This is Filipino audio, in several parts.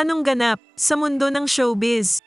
Anong ganap sa mundo ng showbiz?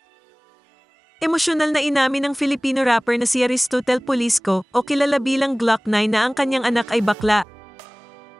Emosyonal na inamin ng Filipino rapper na si Aristotle Polisco o kilala bilang Glock 9 na ang kanyang anak ay bakla.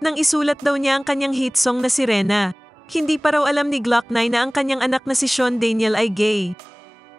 Nang isulat daw niya ang kanyang hit song na Sirena, hindi pa raw alam ni Glock 9 na ang kanyang anak na si Sean Daniel ay gay.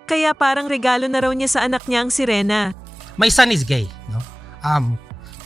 Kaya parang regalo na raw niya sa anak niya ang Sirena. My son is gay, no? Um,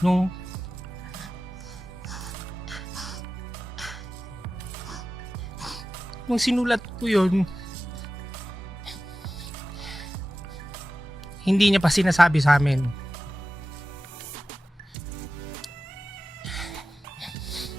nung nung sinulat ko yun, hindi niya pa sinasabi sa amin.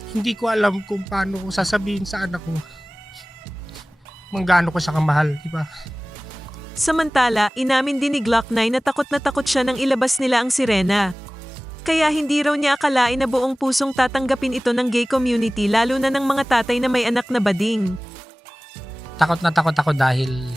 Hindi ko alam kung paano ko sasabihin sa anak ko manggano ko siya kamahal, di ba? Samantala, inamin din ni Glock 9 na takot na takot siya nang ilabas nila ang Sirena. Kaya hindi raw niya akalain na buong pusong tatanggapin ito ng gay community lalo na ng mga tatay na may anak na bading. Takot na takot ako dahil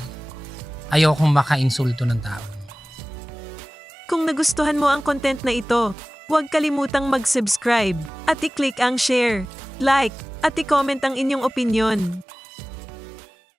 ayokong maka-insulto ng tao. Kung nagustuhan mo ang content na ito, huwag kalimutang mag-subscribe at i-click ang share, like, at i-comment ang inyong opinion.